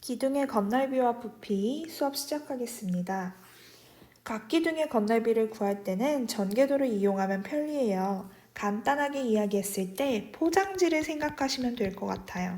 기둥의 건널비와 부피 수업 시작하겠습니다. 각 기둥의 건널비를 구할 때는 전개도를 이용하면 편리해요. 간단하게 이야기했을 때 포장지를 생각하시면 될 것 같아요.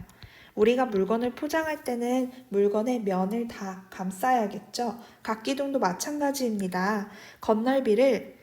우리가 물건을 포장할 때는 물건의 면을 다 감싸야겠죠. 각 기둥도 마찬가지입니다. 건널비를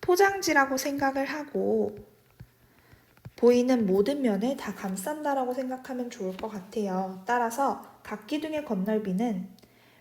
포장지라고 생각을 하고 보이는 모든 면을 다 감싼다라고 생각하면 좋을 것 같아요. 따라서 각 기둥의 건널비는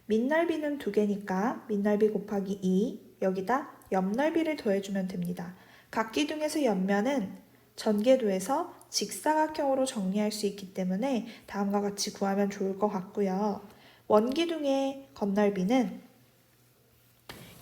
밑넓이는 두 개니까 밑넓이 곱하기 2 여기다 옆넓이를 더해주면 됩니다. 각 기둥에서 옆면은 전개도에서 직사각형으로 정리할 수 있기 때문에 다음과 같이 구하면 좋을 것 같고요. 원기둥의 건널비는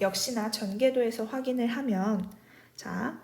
역시나 전개도에서 확인을 하면 자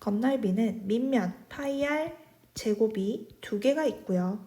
건널비는 밑면 파이 r 제곱이 두 개가 있고요.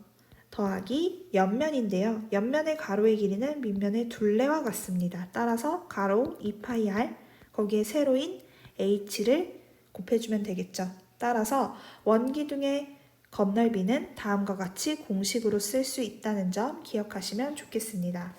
더하기 옆면인데요. 옆면의 가로의 길이는 밑면의 둘레와 같습니다. 따라서 가로 2파이 r 거기에 세로인 h를 곱해주면 되겠죠. 따라서 원기둥의 건널비는 다음과 같이 공식으로 쓸 수 있다는 점 기억하시면 좋겠습니다.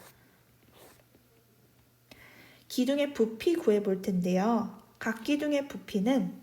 기둥의 부피 구해 볼 텐데요. 각 기둥의 부피는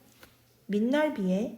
밑넓이에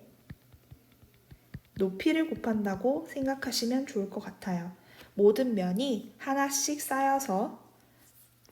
높이를 곱한다고 생각하시면 좋을 것 같아요. 모든 면이 하나씩 쌓여서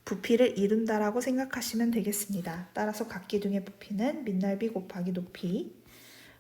부피를 이룬다라고 생각하시면 되겠습니다. 따라서 각 기둥의 부피는 밑넓이 곱하기 높이.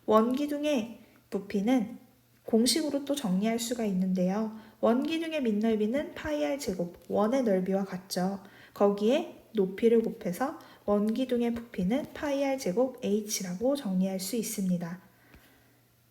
원 기둥의 부피는 공식으로 또 정리할 수가 있는데요. 원 기둥의 밑넓이는 파이 r 제곱, 원의 넓이와 같죠. 거기에 높이를 곱해서 원기둥의 부피는 파이 r 제곱 h라고 정리할 수 있습니다.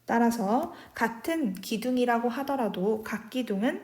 따라서 같은 기둥이라고 하더라도 각 기둥은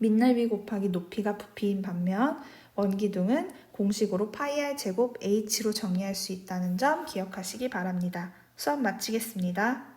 밑넓이 곱하기 높이가 부피인 반면 원기둥은 공식으로 파이 r 제곱 h로 정리할 수 있다는 점 기억하시기 바랍니다. 수업 마치겠습니다.